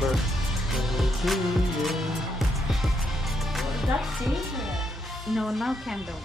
birthday to. That's dangerous. No, no candle.